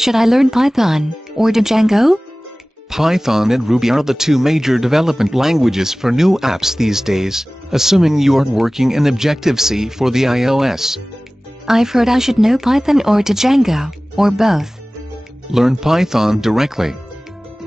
Should I learn Python or Django? Python and Ruby are the two major development languages for new apps these days, assuming you are working in Objective-C for the iOS. I've heard I should know Python or Django, or both. Learn Python directly.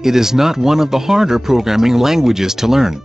It is not one of the harder programming languages to learn.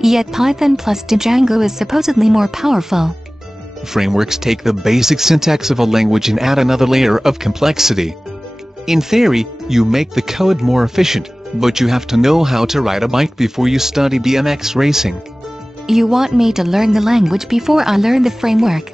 Yet Python plus Django is supposedly more powerful. Frameworks take the basic syntax of a language and add another layer of complexity. In theory, you make the code more efficient, but you have to know how to ride a bike before you study BMX racing. You want me to learn the language before I learn the framework?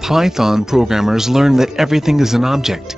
Python programmers learn that everything is an object.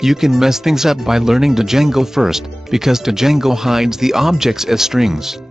You can mess things up by learning Django first, because Django hides the objects as strings.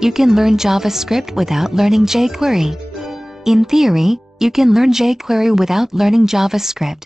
You can learn JavaScript without learning jQuery. In theory, you can learn jQuery without learning JavaScript.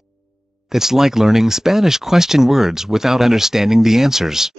It's like learning Spanish question words without understanding the answers.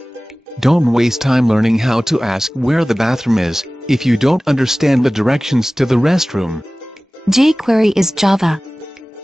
Don't waste time learning how to ask where the bathroom is, if you don't understand the directions to the restroom. jQuery is Java.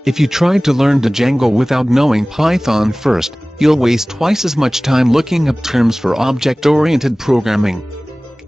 If you try to learn Django without knowing Python first, you'll waste twice as much time looking up terms for object-oriented programming.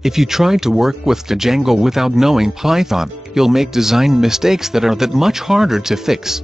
If you try to work with Django without knowing Python, you'll make design mistakes that are that much harder to fix.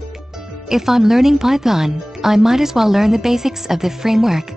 If I'm learning Python, I might as well learn the basics of the framework.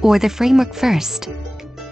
Or the framework first.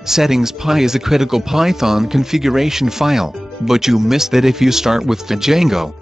Settings Py is a critical Python configuration file, but you miss that if you start with Django.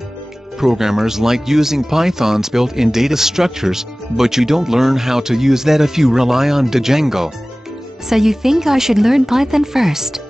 Programmers like using Python's built-in data structures, but you don't learn how to use that if you rely on Django. So you think I should learn Python first?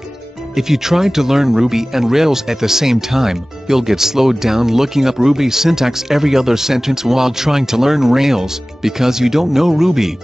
If you try to learn Ruby and Rails at the same time, you'll get slowed down looking up Ruby syntax every other sentence while trying to learn Rails, because you don't know Ruby.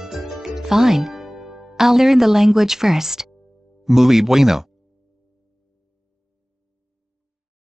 Fine. I'll learn the language first. Muy bueno.